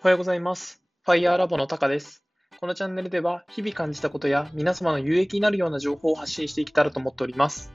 おはようございます。ファイヤーラボのタカです。このチャンネルでは日々感じたことや皆様の有益になるような情報を発信していけたらと思っております。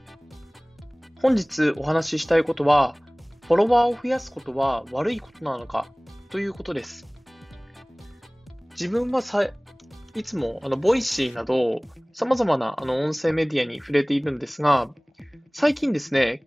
本日お話ししたいことは、フォロワーを増やすことは悪いことなのかということです。自分はさいつもあのボイシーなど様々なあの音声メディアに触れているんですが、最近ですね、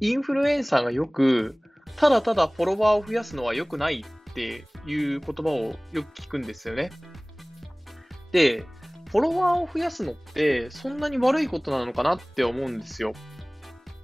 インフルエンサーがよく、ただただフォロワーを増やすのは良くないっていう言葉をよく聞くんですよね。で、フォロワーを増やすのってそんなに悪いことなのかなって思うんですよ。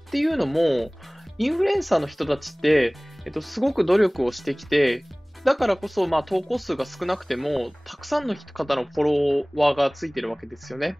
っていうのも、インフルエンサーの人たちって、えっと、すごく努力をしてきて、だからこそ、まあ、投稿数が少なくても、たくさんの方のフォロワーがついてるわけですよね。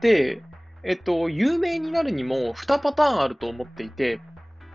で、えっと、有名になるにも2パターンあると思っていて、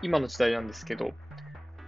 今の時代なんですけど、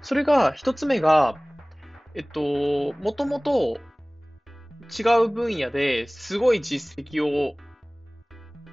それが1つ目が、えっと、もともと違う分野ですごい実績を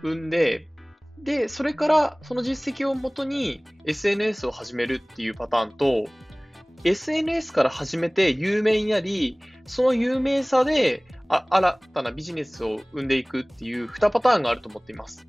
生んで、で、それからその実績をもとに SNS を始めるっていうパターンと、SNS から始めて有名になり、その有名さで新たなビジネスを生んでいくっていう2パターンがあると思っています。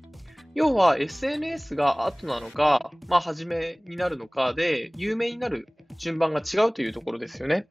要は SNS が後なのか、まあ初めになるのかで、有名になる順番が違うというところですよね。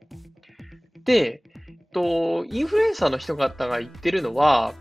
で、えっと、インフルエンサーの人方が言ってるのは、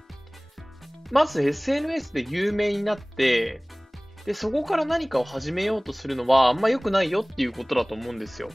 まず SNS で有名になって、で、そこから何かを始めようとするのはあんま良くないよっていうことだと思うんですよ。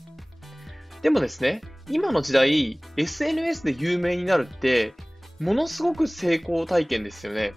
でもですね、今の時代、SNS で有名になるって、ものすごく成功体験ですよね。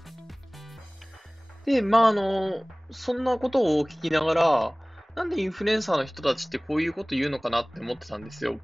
で、まあ、あの、そんなことを聞きながら、なんでインフルエンサーの人たちってこういうこと言うのかなって思ってたんですよ。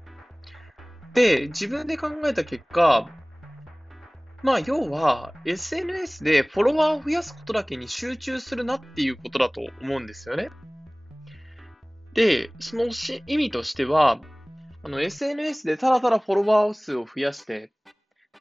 で、自分で考えた結果、まあ、要は、SNS でフォロワーを増やすことだけに集中するなっていうことだと思うんですよね。で、その意味としては、あの、SNS でただただフォロワー数を増やして、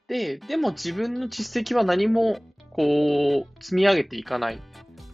で、でも自分の実績は何も、こう、積み上げていかない。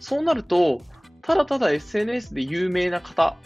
そうなると、ただただ SNS で有名な方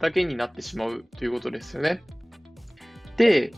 だけになってしまうということですよね。で、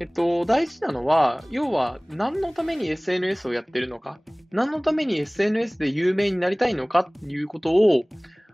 えっと、大事なのは、要は何のために SNS をやってるのか、何のために SNS で有名になりたいのかっていうことを、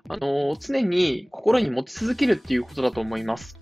あの、常に心に持ち続けるっていうことだと思います。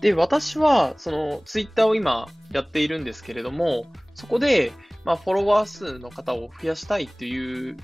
で、私は、その、ツイッターを今やっているんですけれども、そこで、まあ、フォロワー数の方を増やしたいっていう、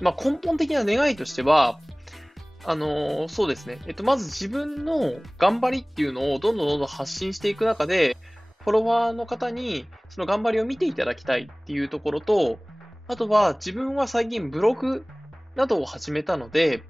まあ、根本的な願いとしては、あのーそうですね。えっと、まず自分の頑張りっていうのをどんどんどんどん発信していく中で、フォロワーの方にその頑張りを見ていただきたいっていうところと、あとは自分は最近ブログなどを始めたので、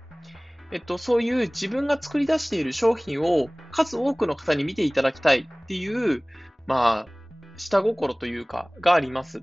えっと、そういう自分が作り出している商品を数多くの方に見ていただきたいっていう、まあ、下心というか、があります。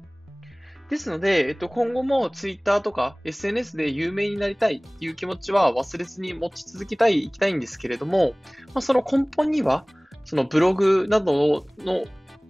ですので、えっと、今後も Twitter とか SNS で有名になりたいっていう気持ちは忘れずに持ち続けたい、いきたいんですけれども、まあ、その根本には、そのブログなどの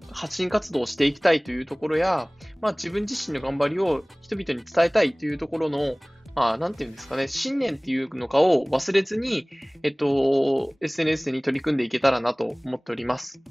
発信活動をしていきたいというところや、まあ、自分自身の頑張りを人々に伝えたいというところの、まあ、なんていうんですかね、信念っていうのかを忘れずに、えっと、SNS に取り組んでいけたらなと思っております。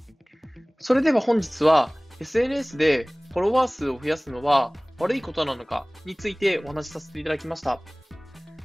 それでは本日は SNS でフォロワー数を増やすのは悪いことなのかについてお話しさせていただきました。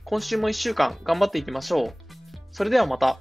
今週も1週間頑張っていきましょう。それではまた。